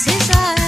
That's A eye.